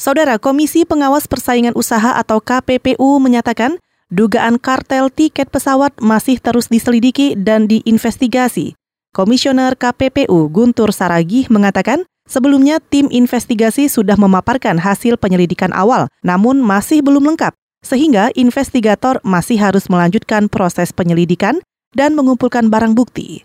Saudara Komisi Pengawas Persaingan Usaha atau KPPU menyatakan dugaan kartel tiket pesawat masih terus diselidiki dan diinvestigasi. Komisioner KPPU Guntur Saragih mengatakan sebelumnya tim investigasi sudah memaparkan hasil penyelidikan awal namun masih belum lengkap sehingga investigator masih harus melanjutkan proses penyelidikan dan mengumpulkan barang bukti.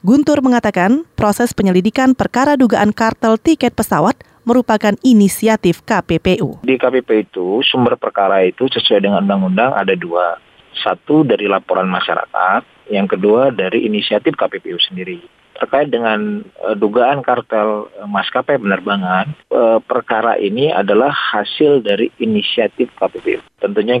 Guntur mengatakan proses penyelidikan perkara dugaan kartel tiket pesawat merupakan inisiatif KPPU. Di KPPU itu sumber perkara itu sesuai dengan undang-undang ada dua. Satu dari laporan masyarakat, yang kedua dari inisiatif KPPU sendiri. Terkait dengan uh, dugaan kartel uh, maskapai penerbangan, uh, perkara ini adalah hasil dari inisiatif KPPU. Tentunya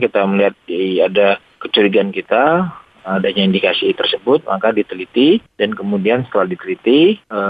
kita melihat di, ada kecurigaan kita adanya indikasi tersebut maka diteliti dan kemudian setelah diteliti e,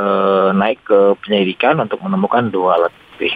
naik ke penyelidikan untuk menemukan dua alat bukti.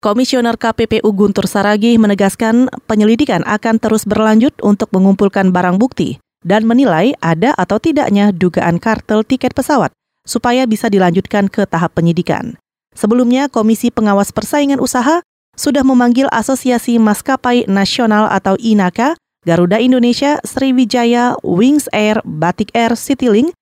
Komisioner KPPU Guntur Saragih menegaskan penyelidikan akan terus berlanjut untuk mengumpulkan barang bukti dan menilai ada atau tidaknya dugaan kartel tiket pesawat supaya bisa dilanjutkan ke tahap penyidikan. Sebelumnya, Komisi Pengawas Persaingan Usaha sudah memanggil Asosiasi Maskapai Nasional atau INAKA Garuda Indonesia, Sriwijaya, Wings Air, Batik Air, Citylink,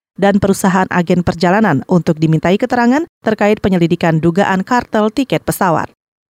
dan perusahaan agen perjalanan untuk dimintai keterangan terkait penyelidikan dugaan kartel tiket pesawat.